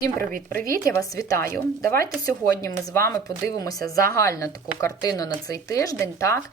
Всім привіт-привіт! Я вас вітаю. Давайте сьогодні ми з вами подивимося загальну таку картину на цей тиждень, так?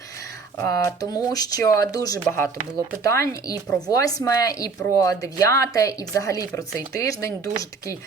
Тому що дуже багато було питань і про восьме, і про дев'яте, і взагалі про цей тиждень. Дуже такий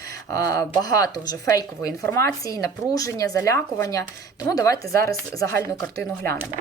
багато вже фейкової інформації, напруження, залякування. Тому давайте зараз загальну картину глянемо.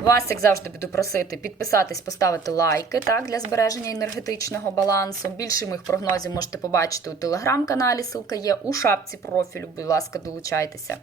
Вас, як завжди, буду просити підписатись, поставити лайки так, для збереження енергетичного балансу. Більше моїх прогнозів можете побачити у телеграм-каналі. Ссылка є у шапці профілю. Будь ласка, долучайтеся.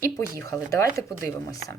І поїхали. Давайте подивимося.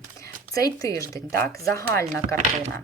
Цей тиждень, так, загальна картина.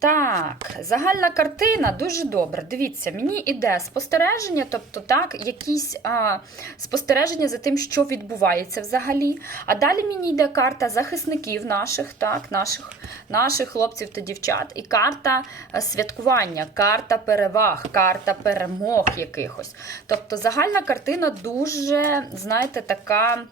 Так, загальна картина дуже добра. Дивіться, мені іде спостереження, тобто так, якісь а, спостереження за тим, що відбувається взагалі. А далі мені йде карта захисників наших, так, наших, наших хлопців та дівчат, і карта е, святкування, карта переваг, карта перемог якихось. Тобто загальна картина дуже, знаєте, така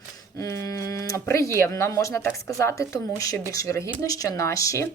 приємна, можна так сказати, тому що більш вірогідно, що наші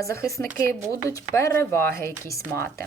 захисники будуть переваги якісь мати.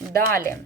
Далі.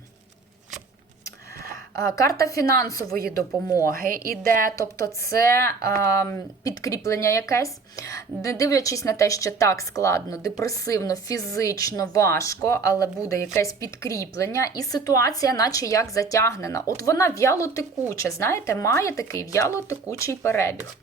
Карта фінансової допомоги іде, тобто це а, підкріплення якесь, не дивлячись на те, що так складно, депресивно, фізично, важко, але буде якесь підкріплення, і ситуація, наче як затягнена. От вона в'ялотекуча, знаєте, має такий в'ялотекучий перебіг.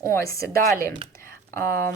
Ось далі. А,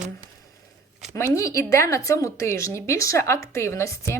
Мені іде на цьому тижні більше активності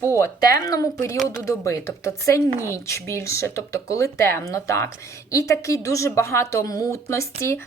по темному періоду доби. Тобто це ніч більше, тобто коли темно, так. І такий дуже багато мутності,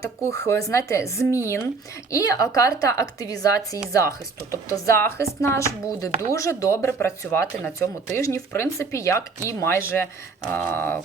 таких, знаєте, змін. І карта активізації захисту. Тобто захист наш буде дуже добре працювати на цьому тижні, в принципі, як і майже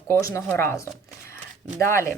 кожного разу. Далі.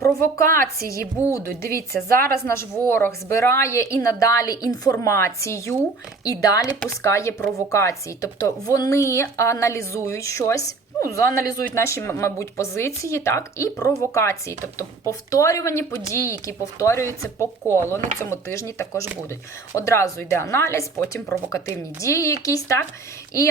Провокації будуть. Дивіться, зараз наш ворог збирає і надалі інформацію, і далі пускає провокації. Тобто вони аналізують щось. Ну, зааналізують наші, мабуть, позиції, так, і провокації, тобто повторювані події, які повторюються по колу на цьому тижні, також будуть. Одразу йде аналіз, потім провокативні дії, якісь так, і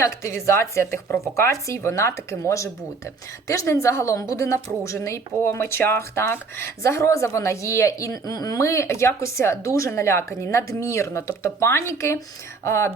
активізація тих провокацій, вона таки може бути. Тиждень загалом буде напружений по мечах, так, загроза вона є, і ми якось дуже налякані, надмірно, тобто паніки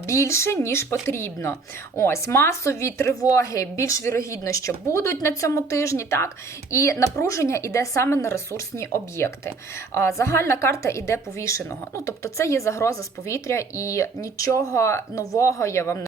більше, ніж потрібно. Ось масові тривоги більш вірогідно, що будуть на цьому тижні, так і напруження йде саме на ресурсні об'єкти. Загальна карта йде повішеного. Ну тобто, це є загроза з повітря, і нічого нового я вам не.